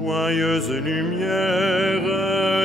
Joyeuse lumière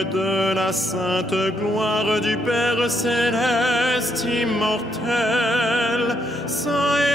de la sainte gloire du Père céleste immortel, Saint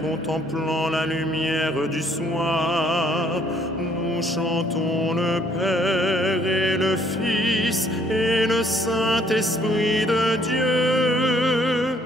contemplant la lumière du soir, nous chantons le Père et le Fils et le Saint-Esprit de Dieu.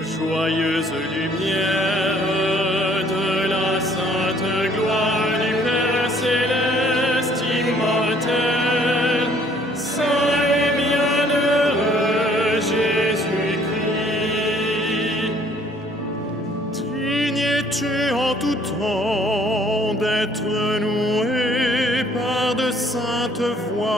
Joyeuse lumière.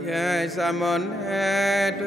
viens à mon aide.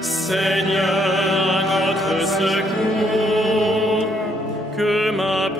Seigneur, à notre secours, que ma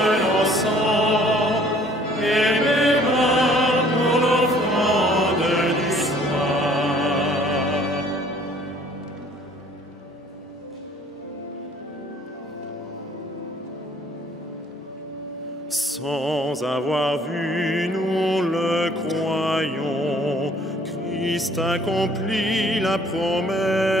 promesse.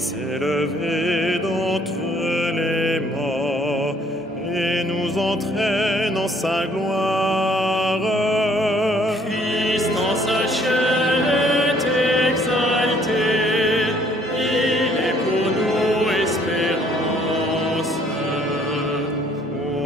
s'élever d'entre les morts et nous entraîne en sa gloire. Christ en sa chair est exalté, il est pour nous espérance.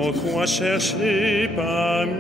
Pourquoi chercher parmi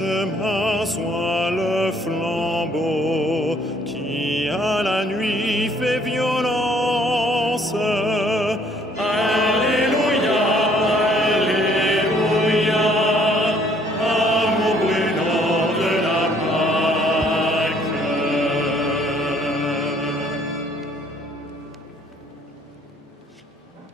Sur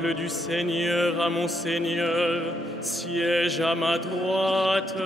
Du Seigneur à mon Seigneur, siège à ma droite,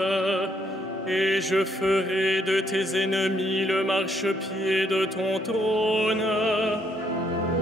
et je ferai de tes ennemis le marchepied de ton trône.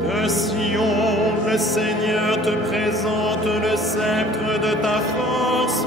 De Sion, le Seigneur te présente le sceptre de ta force.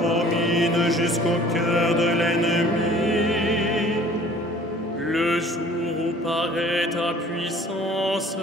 Domine jusqu'au cœur de l'ennemi. Le jour où paraît ta puissance,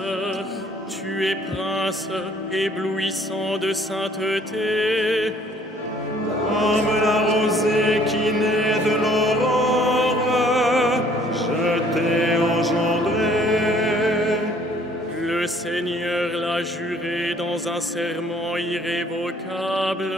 tu es prince éblouissant de sainteté. Comme la rosée qui naît de l'aurore, je t'ai engendré. Le Seigneur l'a juré dans un serment irrévocable.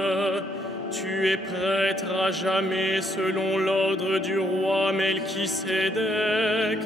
Tu es prêtre à jamais selon l'ordre du roi Melchisédek.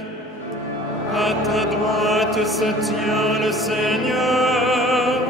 À ta droite se tient le Seigneur.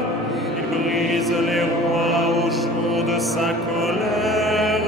Il brise les rois au jour de sa colère.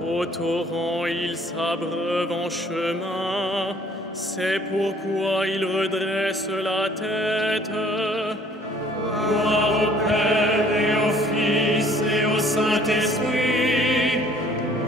Au torrent, il s'abreuve en chemin. C'est pourquoi il redresse la tête. Gloire au Père et au Fils et au Saint-Esprit,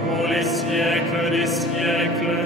pour les siècles des siècles.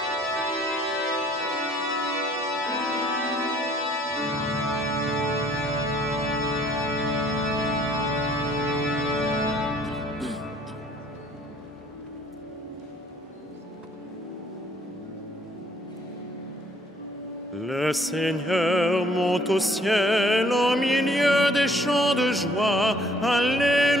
Le Seigneur monte au ciel au milieu des chants de joie. Alléluia.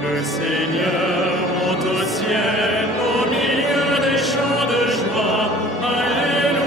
Le Seigneur monte au ciel au milieu des chants de joie. Alléluia.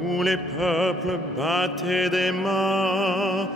Tous les peuples battez des mains.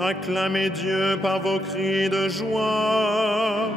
Acclamez Dieu par vos cris de joie.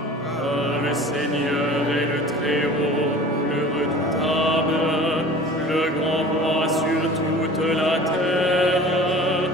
Le Seigneur est le Très-Haut, le redoutable, le grand roi sur toute la terre.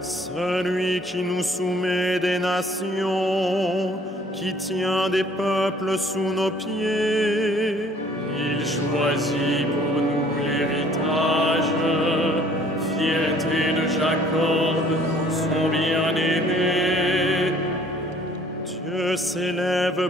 Celui qui nous soumet des nations, qui tient des peuples sous nos pieds. Il choisit pour nous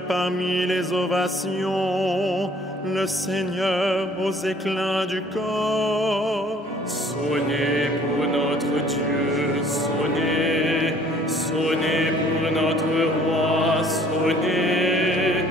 parmi les ovations, le Seigneur aux éclats du corps. Sonnez pour notre Dieu, sonnez, sonnez pour notre roi, sonnez.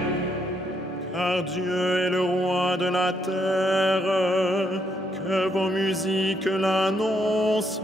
Car Dieu est le roi de la terre, que vos musiques l'annoncent.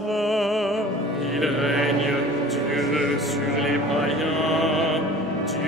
Il règne, Dieu, sur les païens.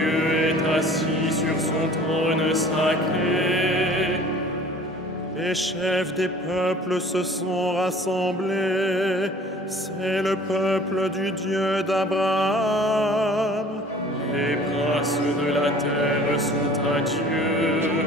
Dieu est assis sur son trône sacré. Les chefs des peuples se sont rassemblés, c'est le peuple du Dieu d'Abraham. Les princes de la terre sont à Dieu,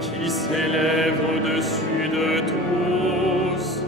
qui s'élève au-dessus de tous.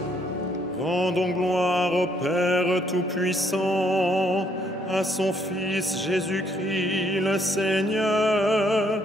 Rendons gloire au Père Tout-Puissant, à son Fils Jésus-Christ le Seigneur,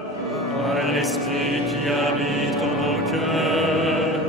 à l'Esprit qui habite en nos cœurs,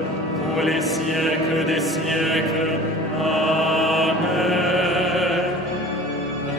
pour les siècles des siècles. Amen.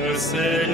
Le Seigneur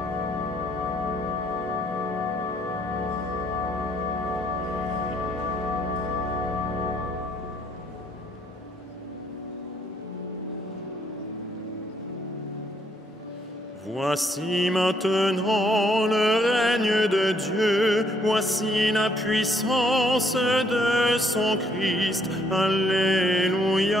Voici maintenant le règne de Dieu, voici la puissance de son Christ. Alléluia.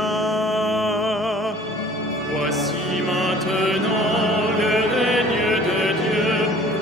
Voici maintenant le règne de Dieu,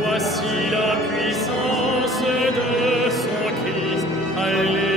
voici la puissance de son Christ. Alléluia.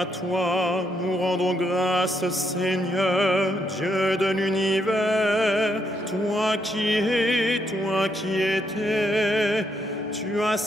À toi, nous rendons grâce, Seigneur,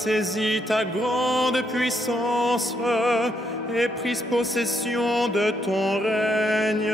saisi ta grande puissance et prise possession de ton règne.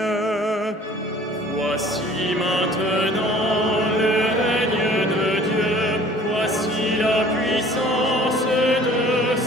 Voici maintenant le règne de Dieu, voici la puissance de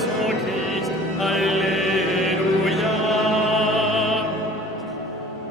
son Christ. Alléluia.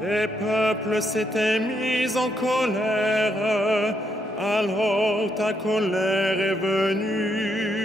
Les peuples s'étaient mis en colère, alors ta colère est venue,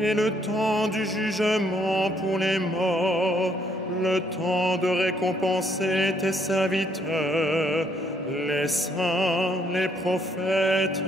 et le temps du jugement pour les morts, le temps de récompenser tes serviteurs, les saints, les prophètes,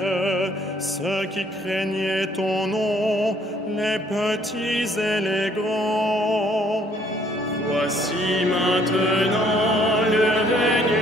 ceux qui craignaient ton nom, les petits et les grands. Voici maintenant le règne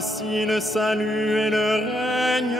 voici le salut et le règne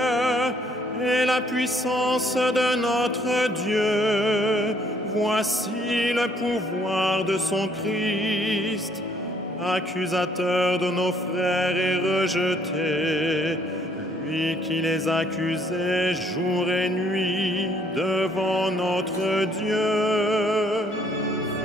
et la puissance de notre Dieu. Voici le pouvoir de son Christ. Accusateur de nos frères et rejeté, lui qui les accusait jour et nuit devant notre Dieu.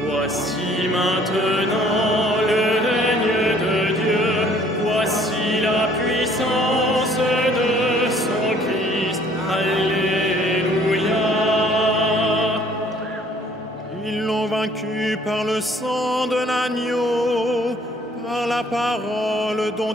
Voici maintenant le règne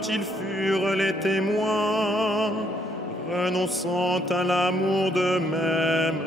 ils furent les témoins, renonçant à l'amour d'eux-mêmes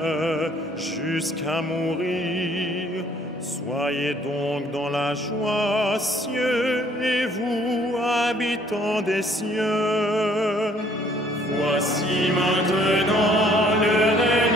jusqu'à mourir. Soyez donc dans la joie, cieux, et vous, habitants des cieux. Voici maintenant le règne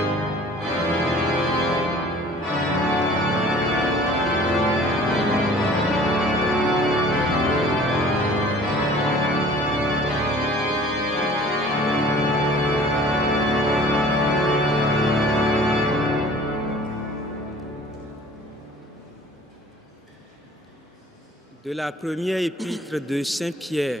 de la première épître de Saint Pierre.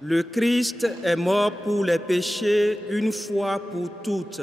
Le Christ est mort pour les péchés une fois pour toutes.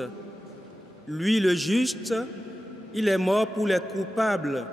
Lui le juste, il est mort pour les coupables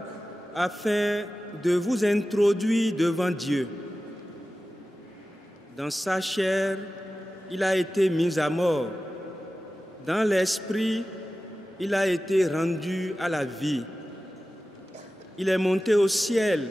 afin de vous introduire devant Dieu. Dans sa chair, il a été mis à mort. Dans l'esprit, il a été rendu à la vie. Il est monté au ciel,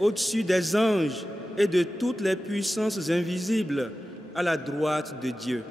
au-dessus des anges et de toutes les puissances invisibles, à la droite de Dieu.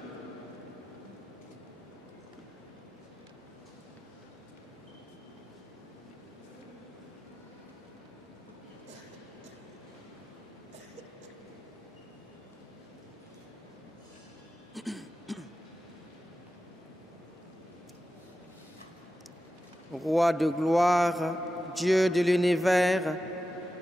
Roi de gloire, Dieu de l'univers,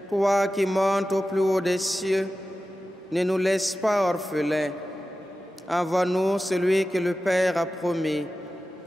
Toi qui montes au plus haut des cieux, ne nous laisse pas orphelins. Envoie-nous celui que le Père a promis,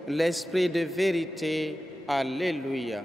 l'Esprit de vérité. Alléluia.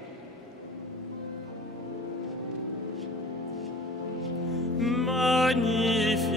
Magnificat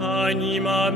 anima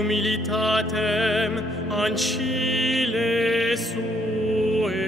humilitatem ancile sue,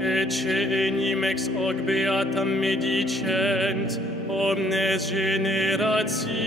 ecce enim ex hoc beatam medicent omnes generatione,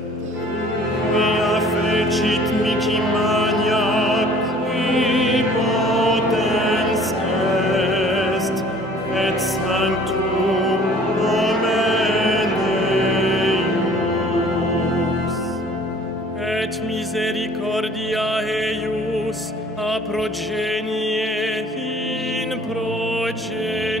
et misericordia eius a progenie in progenies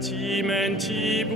timentibus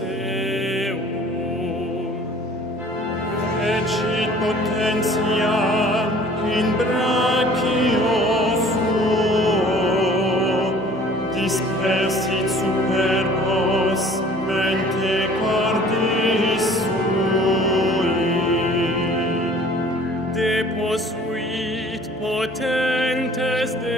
eum. Fecit potentia in brachia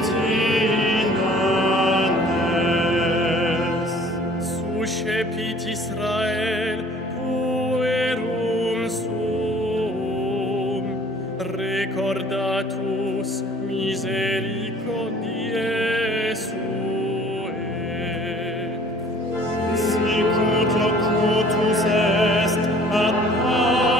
to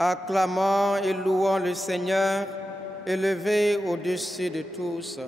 Acclamons et louons le Seigneur, élevé au-dessus de tous.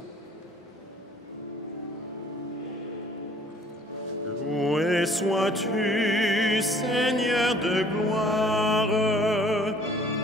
Loué sois-tu, Seigneur de gloire.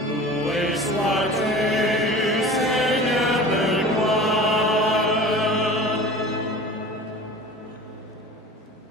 Loué sois-tu, Seigneur de gloire.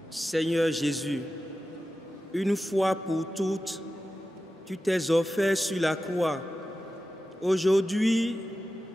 Seigneur Jésus, une fois pour toutes, tu t'es offert sur la croix. Aujourd'hui,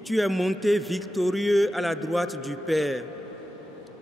tu es monté victorieux à la droite du Père.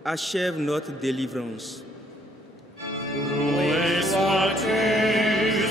Achève notre délivrance.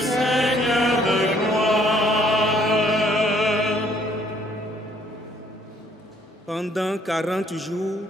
Seigneur de gloire. Pendant quarante jours,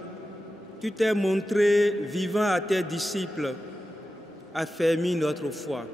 tu t'es montré vivant à tes disciples, affermis notre foi.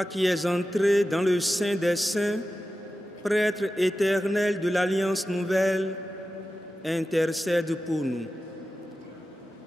Toi qui es entré dans le sein des saints, prêtre éternel de l'Alliance nouvelle, intercède pour nous.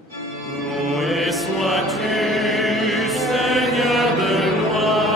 Loué sois-tu, Seigneur de gloire.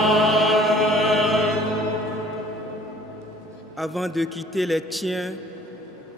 Avant de quitter les tiens,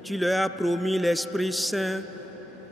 tu leur as promis l'Esprit Saint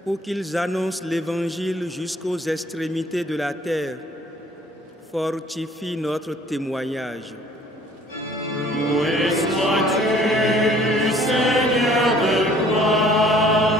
pour qu'ils annoncent l'Évangile jusqu'aux extrémités de la terre. Fortifie notre témoignage. Loué sois-tu, Seigneur de gloire?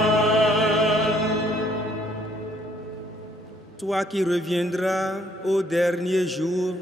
Toi qui reviendras au dernier jour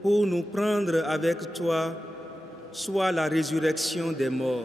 pour nous prendre avec toi, sois la résurrection des morts.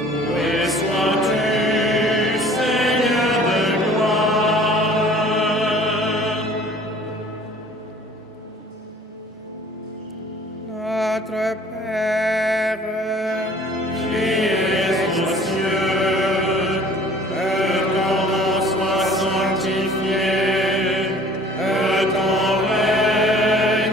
Loué sois-tu,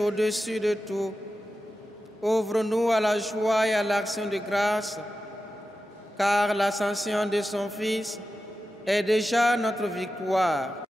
Au-dessus de tout, ouvre-nous à la joie et à l'action de grâce, car l'ascension de son Fils est déjà notre victoire.